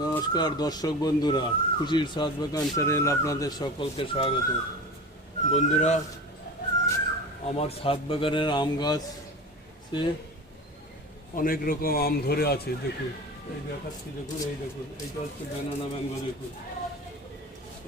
নমস্কার দর্শক বন্ধুরা, খুশির সাত বাগান চ্যানেল আপনাদের সকলকে স্বাগত। বন্ধুরা, আমার সাত বাগানের আম গাছ অনেক রকম আম ধরে আছে, দেখুন। এই দেখাচ্ছি, দেখুন, এই দেখুন, এইটা হচ্ছে ব্যানানা ম্যাঙ্গো দেখুন।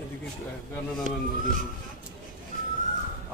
এদিকে ব্যানানা ম্যাঙ্গো দেখুন।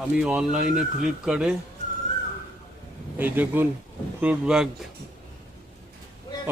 আমি অনলাইনে ফ্লিপকার্টে এই দেখুন ফ্রুট ব্যাগ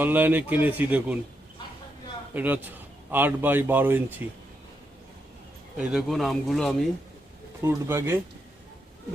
অনলাইনে কিনেছি, দেখুন। এটা আট বাই বারো ইঞ্চি। এই দেখুন, আমগুলো আমি ফ্রুট ব্যাগে,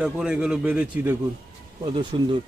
দেখুন, এগুলো বেঁধেছি, দেখুন, কত সুন্দর।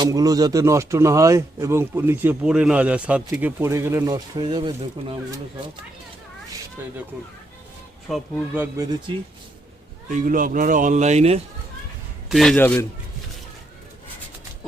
আমগুলো যাতে নষ্ট না হয় এবং নিচে পড়ে না যায়, ছাদ থেকে পড়ে গেলে নষ্ট হয়ে যাবে, দেখুন, আমগুলো সব। এই দেখুন, সব ফ্রুট ব্যাগ বেঁধেছি, এইগুলো আপনারা অনলাইনে পেয়ে যাবেন।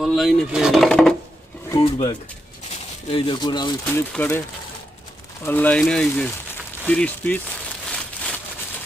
অনলাইনে পেয়ে যাবেন ফ্রুট ব্যাগ। এই দেখুন, আমি ফ্লিপকার্টে অনলাইনে এই যে তিরিশ পিস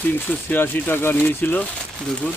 তিনশো ছিয়াশি টাকা নিয়েছিল, দেখুন।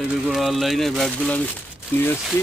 এই দেখুন অনলাইনে ব্যাগগুলো আমি নিয়ে এসেছি।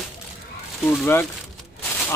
ফ্রুট ব্যাগ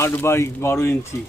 আট বাই বারো ইঞ্চি,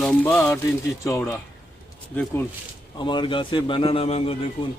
লম্বা আট ইঞ্চি চওড়া। দেখুন, আমার গাছে ব্যানানা ম্যাঙ্গো দেখুন,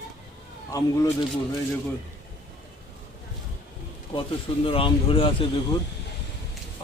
আমগুলো দেখুন, এই দেখুন। কত সুন্দর আম ধরে আছে, দেখুন।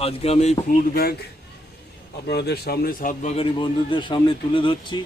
আজকে আমি এই ফ্রুট ব্যাগ আপনাদের সামনে ছাদ বাগানি বন্ধুদের সামনে তুলে ধরছি।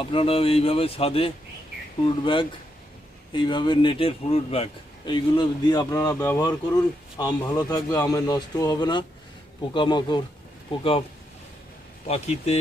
আপনারাও এইভাবে ছাদে ফ্রুট ব্যাগ এইভাবে নেটের ফ্রুট ব্যাগ এইগুলো দিয়ে আপনারা ব্যবহার করুন। আম ভালো থাকবে আমের নষ্টও হবে না। পোকামাকড়, পোকা পাখিতে,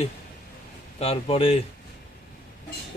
তারপরে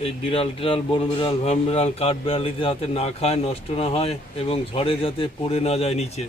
এই বিড়াল টিড়াল, বন বিড়াল, ভ্যাম বিড়াল, কাঠ বিড়ালিতে যাতে না খায়, নষ্ট না হয়, এবং ঝড়ে যাতে পড়ে না যায় নিচে।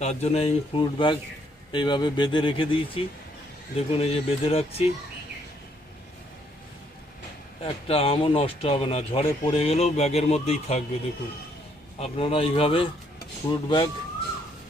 তার জন্য এই ফ্রুট ব্যাগ এইভাবে বেঁধে রেখে দিয়েছি। দেখুন, এই যে বেঁধে রাখছি। একটা আমও নষ্ট হবে না, ঝড়ে পড়ে গেলেও ব্যাগের মধ্যেই থাকবে, দেখুন। আপনারা এইভাবে ফ্রুট ব্যাগ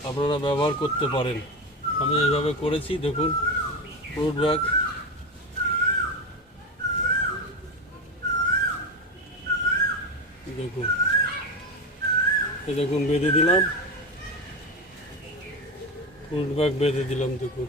আপনারা ব্যবহার করতে পারেন। আমি এইভাবে করেছি, দেখুন, ফ্রুট ব্যাগ। দেখুন দেখুন, বেঁধে দিলাম। ফ্রুট ব্যাগ বেঁধে দিলাম দেখুন।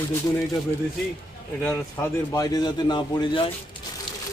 এই দেখুন, এইটা বেঁধেছি। এটার ছাদের বাইরে যাতে না পড়ে যায়।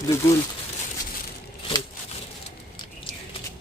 দেখুন।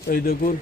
এই দেখুন।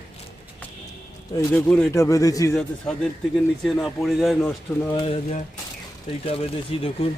এই দেখুন এটা বেঁধেছি যাতে ছাদের থেকে নিচে না পড়ে যায়, নষ্ট না হয়ে যায়। এইটা বেঁধেছি, দেখুন।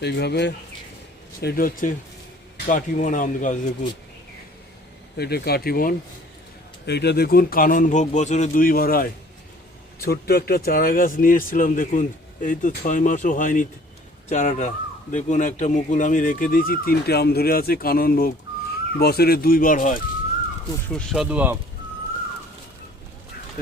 এইভাবে। এটা হচ্ছে কাঠিমন আম গাছ, দেখুন। এটা কাঠিমন এইটা দেখুন, কানন ভোগ বছরে দুইবার হয়। ছোট্ট একটা চারা গাছ নিয়ে এসেছিলাম, দেখুন। এই তো ছয় মাসও হয়নি চারাটা। দেখুন, একটা মুকুল আমি রেখে দিয়েছি, তিনটে আম ধরে আছে, কানন ভোগ। বছরে দুইবার হয়। খুব সুস্বাদু আম।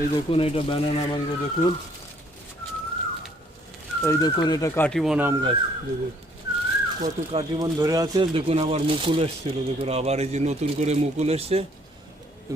এই দেখুন, এটা ব্যানানা ম্যাঙ্গো দেখুন। এই দেখুন, এটা কাটিমন আম গাছ, দেখুন। কত কাটিমন ধরে আছে, দেখুন, আবার মুকুল এসছিল। দেখুন, আবার এই যে নতুন করে মুকুল এসছে।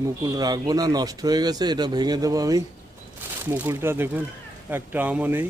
মুকুল রাখব না, নষ্ট হয়ে গেছে, এটা ভেঙে দেবো আমি। মুকুলটা দেখুন, একটা আমও নেই।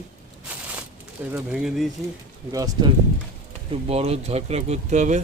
এটা ভেঙে দিয়েছি। গাছটা একটু বড় ঝাঁকড়া করতে হবে।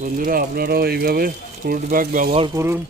বন্ধুরা, আপনারাও এইভাবে ফ্রুট ব্যাগ ব্যবহার করুন।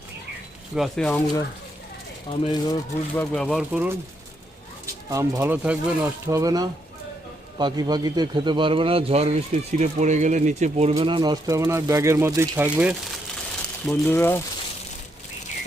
গাছে আম আম এইভাবে ফ্রুট ব্যাগ ব্যবহার করুন। আম ভালো থাকবে, নষ্ট হবে না। পাখি পাখিতে খেতে পারবে না। ঝড় বৃষ্টি ছিঁড়ে পড়ে গেলে নিচে পড়বে না, নষ্ট হবে না। ব্যাগের মধ্যেই থাকবে। বন্ধুরা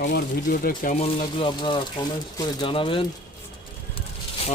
আমার ভিডিওটা কেমন লাগল আপনারা কমেন্টস করে জানাবেন।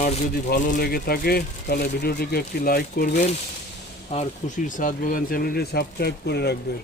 আর যদি ভালো লেগে থাকে, তাহলে ভিডিওটিকে একটি লাইক করবেন। আর খুশির সাত বাগান চ্যানেলটি সাবস্ক্রাইব করে রাখবেন।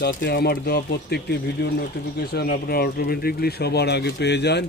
যাতে আমার দেওয়া প্রত্যেকটি ভিডিওর নোটিফিকেশান আপনারা অটোমেটিকলি সবার আগে পেয়ে যান।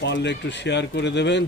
পারলে একটু শেয়ার করে দেবেন।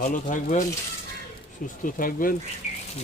ভালো থাকবেন, সুস্থ থাকবেন।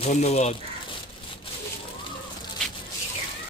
ধন্যবাদ।